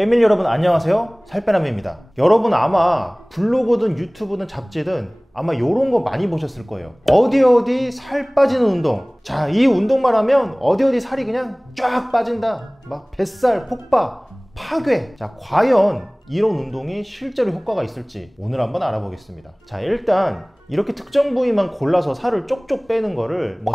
Family 여러분 안녕하세요. 살빼남입니다. 여러분 아마 블로그든 유튜브든 잡지든 아마 요런 거 많이 보셨을 거예요. 어디 어디 살 빠지는 운동. 자 이 운동만 하면 어디 어디 살이 그냥 쫙 빠진다. 막 뱃살 폭발 파괴. 자 과연 이런 운동이 실제로 효과가 있을지 오늘 한번 알아보겠습니다. 자 일단 이렇게 특정 부위만 골라서 살을 쪽쪽 빼는 거를 뭐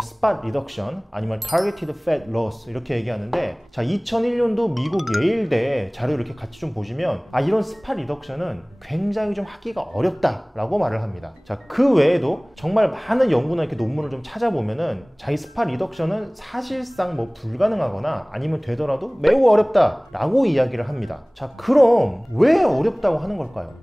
spot reduction 아니면 targeted fat loss 이렇게 얘기하는데 자 2001년도 미국 예일대 자료 이렇게 같이 좀 보시면 아 이런 spot reduction은 굉장히 좀 하기가 어렵다 라고 말을 합니다. 자 그 외에도 정말 많은 연구나 이렇게 논문을 좀 찾아보면은 자 이 spot reduction은 사실상 뭐 불가능하거나 아니면 되더라도 매우 어렵다 라고 이야기를 합니다. 자 그럼 왜 어렵다고 하는 걸까요?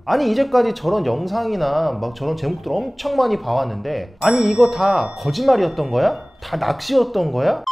아니 이제까지 저런 영상이나 막 저런 제목들 엄청 많이 봐왔는데 아니 이거 다 거짓말이었던 거야? 다 낚시였던 거야?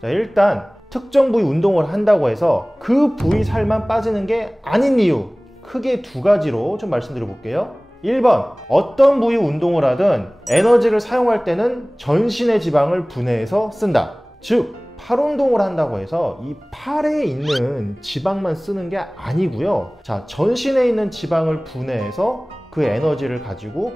자 일단 특정 부위 운동을 한다고 해서 그 부위 살만 빠지는 게 아닌 이유 크게 두 가지로 좀 말씀드려 볼게요 1번 어떤 부위 운동을 하든 에너지를 사용할 때는 전신의 지방을 분해해서 쓴다 즉 팔 운동을 한다고 해서 이 팔에 있는 지방만 쓰는 게 아니고요 자 전신에 있는 지방을 분해해서 그 에너지를 가지고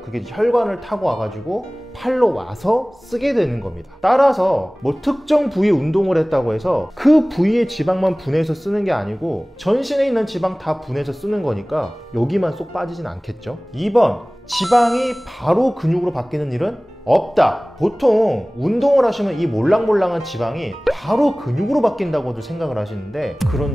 그게 혈관을 타고 와가지고 팔로 와서 쓰게 되는 겁니다. 따라서 뭐 특정 부위 운동을 했다고 해서 그 부위의 지방만 분해해서 쓰는 게 아니고 전신에 있는 지방 다 분해해서 쓰는 거니까 여기만 쏙 빠지진 않겠죠. 2번 지방이 바로 근육으로 바뀌는 일은 없다. 보통 운동을 하시면 이 몰랑몰랑한 지방이 바로 근육으로 바뀐다고도 생각을 하시는데 그런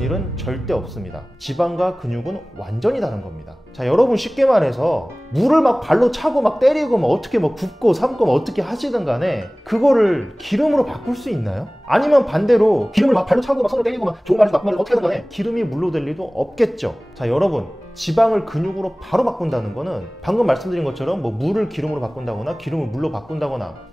일은 절대 없습니다. 지방과 근육은 완전히 다른 겁니다. 자, 여러분 쉽게 말해서 물을 막 발로 차고 막 때리고 막 어떻게 뭐 굽고 삶고 막 어떻게 하시든 간에 그거를 기름으로 바꿀 수 있나요? 아니면 반대로 기름을 막 발로 차고 막 손을 때리고 막 좋은 말을 나쁜 말을 어떻게 하든 간에 기름이 물로 될 리도 없겠죠. 자, 여러분 지방을 근육으로 바로 바꾼다는 거는 방금 말씀드린 것처럼 뭐 물을 기름으로 바꾼다거나 기름을 물로 바꾼다거나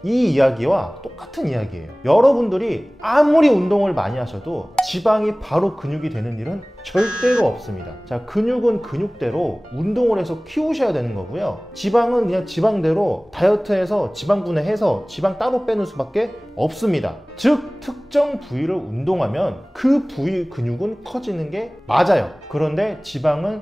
이 이야기와 똑같은 이야기예요. 여러분들이 아무리 운동을 많이 하셔도 지방이 바로 근육이 되는 일은 절대로 없습니다. 자, 근육은 근육대로 운동을 해서 키우셔야 되는 거고요. 지방은 그냥 지방대로 다이어트해서 지방 분해해서 지방 따로 빼는 수밖에 없습니다. 즉, 특정 부위를 운동하면 그 부위 근육은 커지는 게 맞아요. 그런데 지방은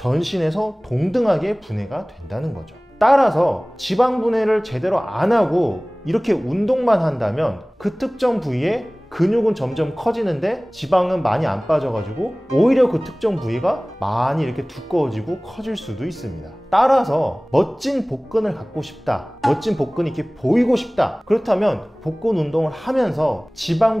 전신에서 동등하게 분해가 된다는 거죠. 따라서 지방 분해를 제대로 안 하고 이렇게 운동만 한다면 그 특정 부위에 근육은 점점 커지는데 지방은 많이 안 빠져가지고 오히려 그 특정 부위가 많이 이렇게 두꺼워지고 커질 수도 있습니다. 따라서 멋진 복근을 갖고 싶다. 멋진 복근이 이렇게 보이고 싶다. 그렇다면 복근 운동을 하면서 지방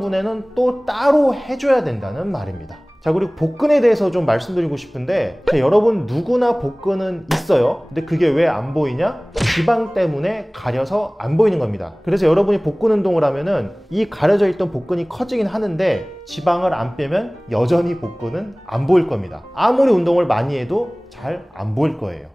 분해는 또 따로 해줘야 된다는 말입니다. 자 그리고 복근에 대해서 좀 말씀드리고 싶은데 자, 여러분 누구나 복근은 있어요. 근데 그게 왜 안 보이냐? 지방 때문에 가려서 안 보이는 겁니다. 그래서 여러분이 복근 운동을 하면은 이 가려져 있던 복근이 커지긴 하는데 지방을 안 빼면 여전히 복근은 안 보일 겁니다. 아무리 운동을 많이 해도 잘 안 보일 거예요.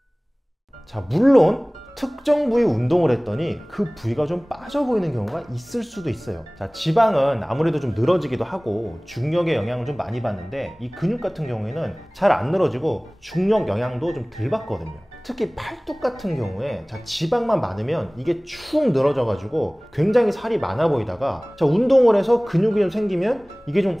자 물론 특정 부위 운동을 했더니 그 부위가 좀 빠져 보이는 경우가 있을 수도 있어요. 자 지방은 아무래도 좀 늘어지기도 하고 중력의 영향을 좀 많이 받는데 이 근육 같은 경우에는 잘 안 늘어지고 중력 영향도 좀 덜 받거든요. 특히 팔뚝 같은 경우에 자 지방만 많으면 이게 축 늘어져 가지고 굉장히 살이 많아 보이다가 자 운동을 해서 근육이 좀 생기면 이게 좀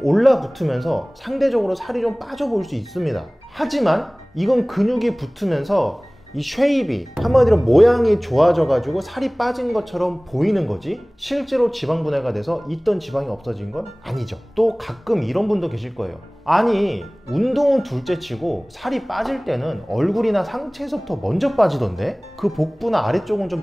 올라붙으면서 상대적으로 살이 좀 빠져 보일 수 있습니다. 하지만 이건 근육이 붙으면서 이 shape이 한마디로 모양이 좋아져 가지고 살이 빠진 것처럼 보이는 거지? 실제로 지방 분해가 돼서 있던 지방이 없어진 건 아니죠. 또 가끔 이런 분도 계실 거예요. 아니 운동은 둘째치고 살이 빠질 때는 얼굴이나 상체에서부터 먼저 빠지던데? 그 복부나 아래쪽은 좀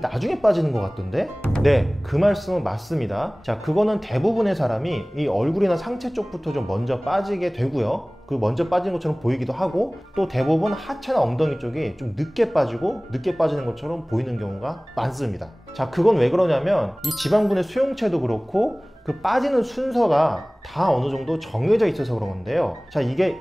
나중에 빠지는 것 같던데? 네 그 말씀은 맞습니다. 자 그거는 대부분의 사람이 이 얼굴이나 상체 쪽부터 좀 먼저 빠지게 되고요 그 먼저 빠지는 것처럼 보이기도 하고 또 대부분 하체나 엉덩이 쪽이 좀 늦게 빠지고 늦게 빠지는 것처럼 보이는 경우가 많습니다 자 그건 왜 그러냐면 이 지방분의 수용체도 그렇고 그 빠지는 순서가 다 어느 정도 정해져 있어서 그런 건데요. 자, 이게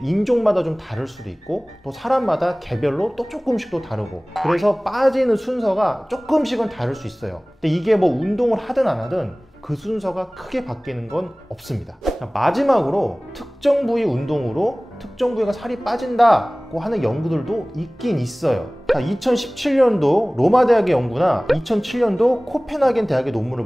인종마다 좀 다를 수도 있고 또 사람마다 개별로 또 조금씩 또 다르고 그래서 빠지는 순서가 조금씩은 다를 수 있어요. 근데 이게 뭐 운동을 하든 안 하든 그 순서가 크게 바뀌는 건 없습니다. 자, 마지막으로 특정 부위 운동으로 특정 부위가 살이 빠진다고 하는 연구들도 있긴 있어요. 자, 2017년도 로마 대학의 연구나 2007년도 코펜하겐 대학의 논문을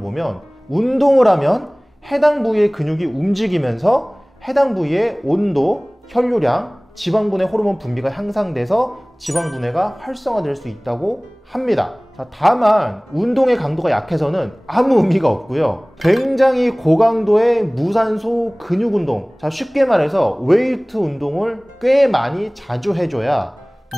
보면 운동을 하면 해당 부위의 근육이 움직이면서 해당 부위의 온도, 혈류량, 지방분해 호르몬 분비가 향상돼서 지방분해가 활성화될 수 있다고 합니다. 자, 다만 운동의 강도가 약해서는 아무 의미가 없고요. 굉장히 고강도의 무산소 근육 운동. 자, 쉽게 말해서 웨이트 운동을 꽤 많이 자주 해줘야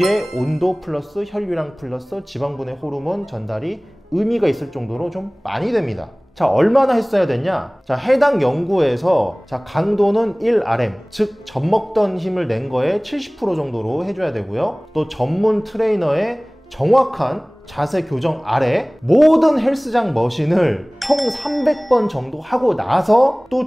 위에 온도 플러스 혈류량 플러스 지방분해 호르몬 전달이 의미가 있을 정도로 좀 많이 됩니다. 자, 얼마나 했어야 됐냐? 자, 해당 연구에서 자, 강도는 1RM, 즉 젖먹던 힘을 낸 거에 70% 정도로 해줘야 되고요. 또 전문 트레이너의 정확한 자세 교정 아래 모든 헬스장 머신을 총 300번 정도 하고 나서 또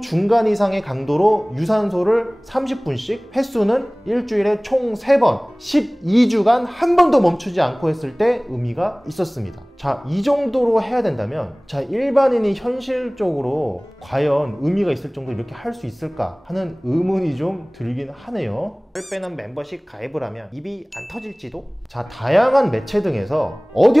중간 이상의 강도로 유산소를 30분씩 횟수는 일주일에 총 3번 12주간 한 번도 멈추지 않고 했을 때 의미가 있었습니다. 자, 이 정도로 해야 된다면 자, 일반인이 현실적으로 과연 의미가 있을 정도 이렇게 할 수 있을까 하는 의문이 좀 들긴 하네요. 살 빼는 멤버십 가입을 하면 입이 안 터질지도? 자, 다양한 매체 등에서 어디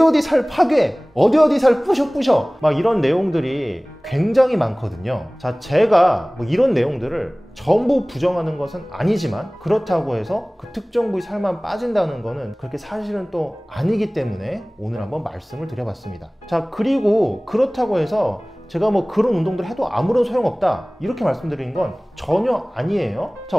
어디 살 파괴, 어디 어디 살 부셔 부셔 막 이런 내용 들이 굉장히 많거든요. 자, 제가 뭐 이런 내용들을 전부 부정하는 것은 아니지만 그렇다고 해서 그 특정 부위 살만 빠진다는 것은 그렇게 사실은 또 아니기 때문에 오늘 한번 말씀을 드려봤습니다. 자, 그리고 그렇다고 해서 제가 뭐 그런 운동들 해도 아무런 소용없다. 이렇게 말씀드리는 건 전혀 아니에요. 자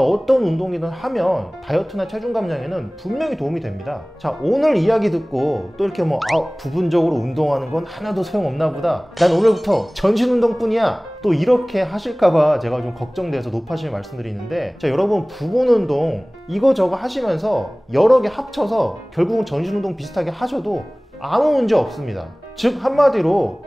어떤 운동이든 하면 다이어트나 체중 감량에는 분명히 도움이 됩니다. 자 오늘 이야기 듣고 또 이렇게 뭐 아, 부분적으로 운동하는 건 하나도 소용없나 보다. 난 오늘부터 전신 운동뿐이야. 또 이렇게 하실까봐 제가 좀 걱정돼서 높아실 말씀드리는데 자 여러분 부분 운동 이거저거 하시면서 여러 개 합쳐서 결국은 전신 운동 비슷하게 하셔도 아무 문제 없습니다 즉 한마디로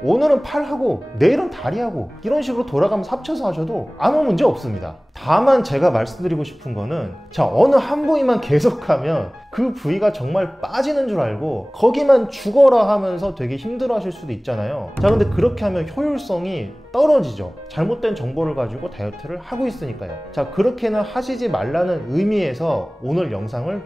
오늘은 팔하고 내일은 다리하고 이런 식으로 돌아가면서 합쳐서 하셔도 아무 문제 없습니다. 다만 제가 말씀드리고 싶은 거는 자 어느 한 부위만 계속하면 그 부위가 정말 빠지는 줄 알고 거기만 죽어라 하면서 되게 힘들어 하실 수도 있잖아요. 자 근데 그렇게 하면 효율성이 떨어지죠. 잘못된 정보를 가지고 다이어트를 하고 있으니까요. 자 그렇게는 하시지 말라는 의미에서 오늘 영상을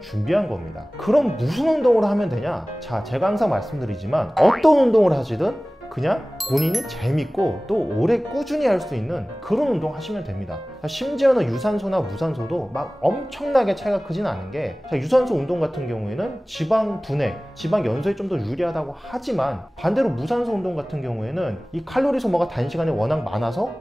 준비한 겁니다. 그럼 무슨 운동을 하면 되냐? 자 제가 항상 말씀드리지만 어떤 운동을 하시든 그냥 본인이 재밌고 또 오래 꾸준히 할 수 있는 그런 운동 하시면 됩니다. 심지어는 유산소나 무산소도 막 엄청나게 차이가 크진 않은 게 유산소 운동 같은 경우에는 지방 분해, 지방 연소에 좀 더 유리하다고 하지만 반대로 무산소 운동 같은 경우에는 이 칼로리 소모가 단시간에 워낙 많아서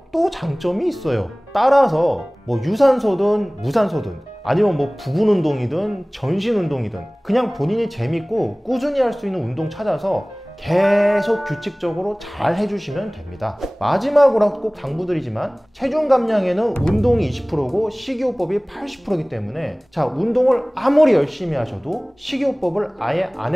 또 장점이 있어요. 따라서 뭐 유산소든 무산소든 아니면 뭐 부분 운동이든 전신 운동이든 그냥 본인이 재밌고 꾸준히 할 수 있는 운동 찾아서 계속 규칙적으로 잘 해주시면 됩니다. 마지막으로 꼭 당부드리지만 체중 감량에는 운동이 20%고 식이요법이 80%이기 때문에 자 운동을 아무리 열심히 하셔도 식이요법을 아예 안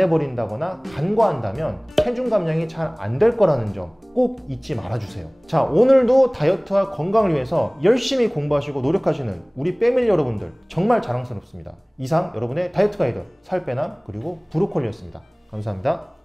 해버린다거나 간과한다면 체중 감량이 잘 안 될 거라는 점 꼭 잊지 말아주세요. 자 오늘도 다이어트와 건강을 위해서 열심히 공부하시고 노력하시는 우리 패밀리 여러분들 정말 자랑스럽습니다. 이상 여러분의 다이어트 가이드 살빼남 그리고 브로콜리였습니다. 감사합니다.